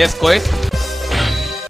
Yes, go ahead.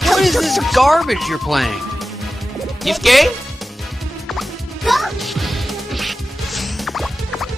What is this garbage you're playing? This game?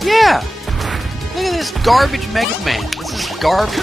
Yeah. Look at this garbage Mega Man. This is garbage.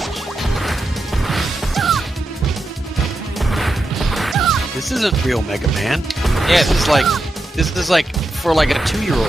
This isn't real Mega Man. Yes. This is like this is like for like a two year old.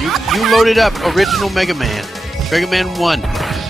You you loaded up original Mega Man. Mega Man One.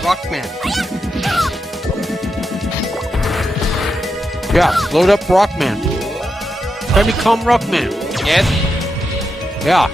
Rockman. Yeah, load up Rockman. Famicom Rockman. Yes. Yeah.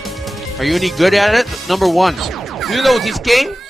Are you any good at it? Number one. Do you know this game?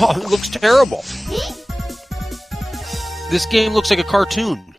No, it looks terrible. This game looks like a cartoon.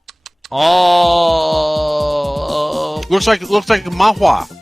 Oh. Looks like looks like a mahua.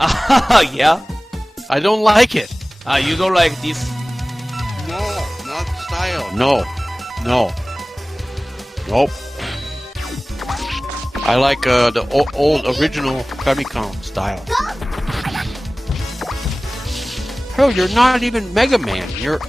Uh, yeah. I don't like it. Ah, you don't like this? No. No, no, nope. I like uh, the o- old original Famicom style. Hell, you're not even Mega Man. You're,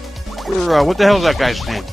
you're uh, what the hell is that guy's name?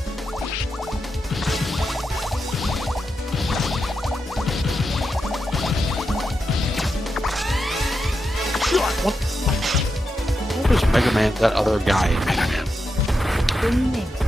What? What was Mega Man? That other guy Mega Man?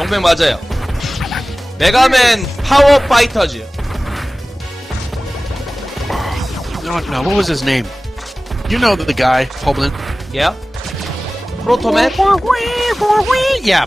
용맹 맞아요. 메가맨 파워 파이터즈. No, no. What was his name? You know the guy, Hoblin. Yeah. 프로토맨? Yeah,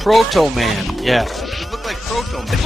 Proto Man. Yeah. It looked like Proto Man.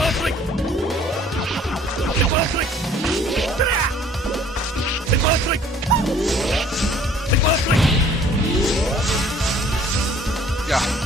Yeah.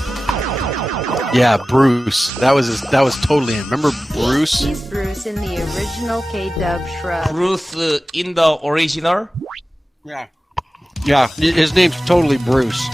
Yeah, Bruce. That was his, that was totally him. Remember Bruce? He's Bruce in the original K Dub Shrug. Bruce uh, in the original. Yeah. Yeah, his name's totally Bruce.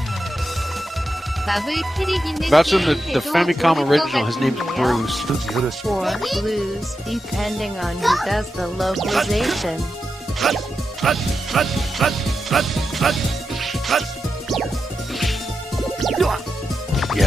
That's in the, the Famicom original. His name's Bruce. Or Blues, depending on who does the localization.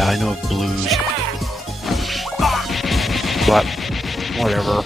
Yeah, I know of blues. But, whatever.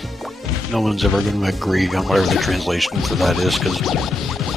No one's ever going to agree on whatever the translation for that is, because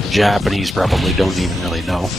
Japanese probably don't even really know.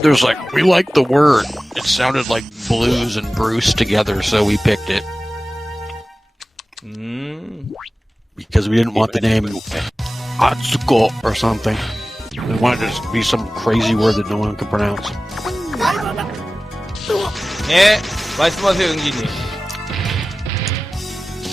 There's like, we like the word. It sounded like blues and Bruce together, so we picked it. 음. Because we didn't want the name Atsuko or something. We wanted it to be some crazy word that no one could pronounce. 예. 말씀하세요, 응진이.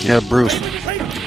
Yeah, Bruce.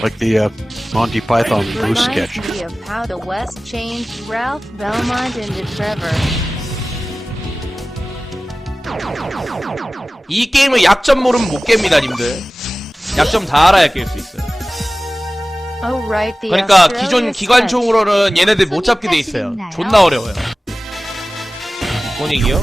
Like the uh, Monty Python Bruce reminds sketch. me of how the West changed Ralph Belmont into Trevor. 이 게임을 약점 모르면 못 깹니다, 님들. 약점 다 알아야 깰 수 있어요. Oh right, the 그러니까 Australia 기존 sketch. 기관총으로는 얘네들 못 잡게 돼 있어요. 존나 어려워요. 뭔 얘기요?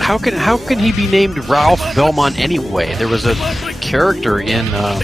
How can how can he be named Ralph Belmont anyway? There was a character in uh,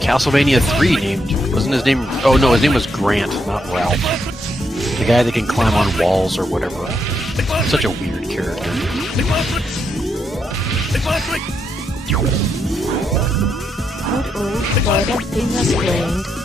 Castlevania 3 named wasn't his name? Oh no, his name was Grant, not Ralph. The guy that can climb on walls or whatever. Such a weird character. Could old Florida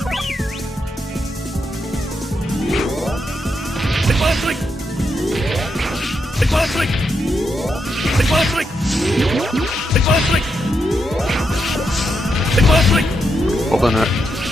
Hold on, uh,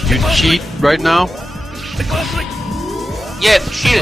you cheat right now? Yes, cheat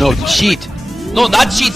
No, cheat! No, not cheat!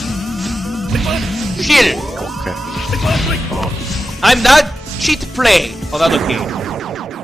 Cheat! Okay. I'm not cheat play on other game.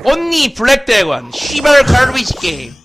Only black dragon, 씨발 garbage game.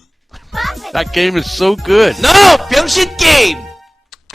That game is so good. No, 병신 game.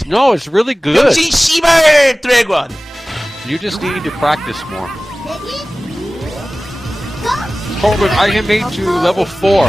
No, it's really good. 병신 씨발 You just need to practice more. Corbin, I am made to level four.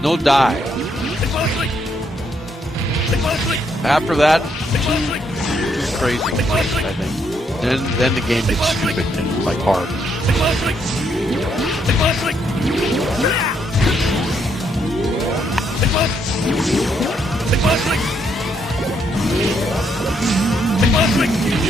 No die. After that, crazy. I think. Then, then the game gets stupid and like hard.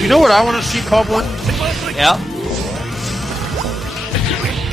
You know what I want to see, Coblin? Yeah?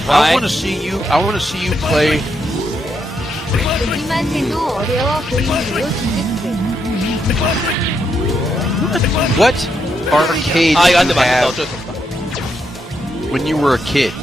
Why? I want to see you. I want to see you play. what arcade I got you have when you were a kid?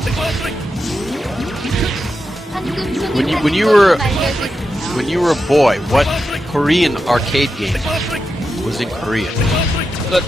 When you when you were when you were a boy, what Korean arcade game was in Korea? 끝.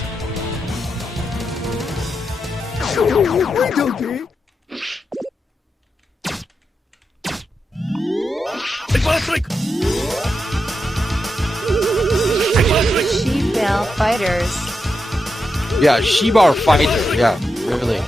She-Belle Fighters. Yeah, Shibar Fighter. Yeah, really.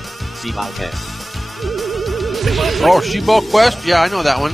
Oh, Shibar Quest. Yeah, I know that one.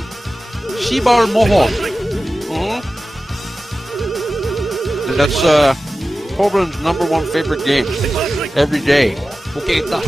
Shibar Mohon. That's uh, Coblin's number one favorite game every day. 못 깨겠다.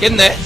깼네.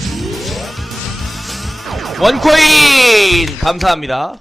원코인 감사합니다.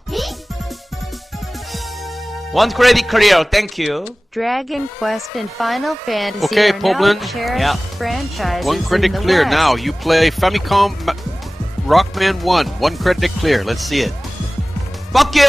원 크레딧 클리어 땡큐. Dragon Quest and Final Fantasy Okay, are Poblin. now cherished Yeah. franchises One in credit the clear. West. Now you play Famicom Ma- Rockman One. One credit clear. Let's see it. Fuck you.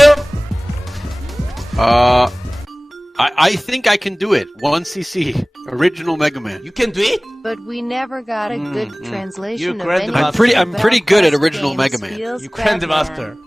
Uh, I I think I can do it. One CC original Mega Man. You can do it. But we never got a good Mm, mm. translation You of Grandmaster. any I'm pretty- I'm pretty good at original Mega Man. feels You Batman. grandmaster.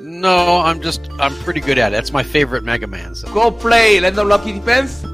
No, I'm just I'm pretty good at it. That's my favorite Mega Man. So. Go play let Random Lucky Defense.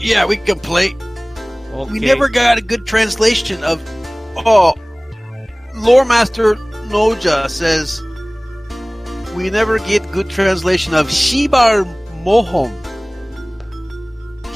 Yeah, we can play. Okay. We never got a good translation of. Oh, Lore Master Noja says we never get good translation of Shibar Mohom.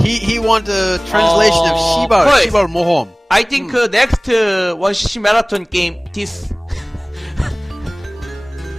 He he want a translation of Oh, Shibar right. Shibar Mohom. I think uh, next uh, one CC marathon game this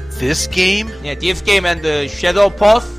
This game, yeah this game and uh, Shadow Pulse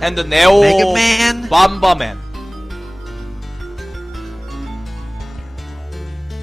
and the Neo Mega Man. Bomberman.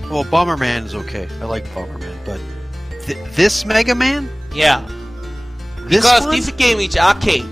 Well, Bomberman is okay. I like Bomberman, but th- this Mega Man, Yeah, this because one, this game is arcade.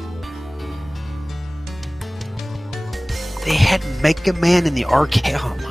they had Mega Man in the arcade. Oh my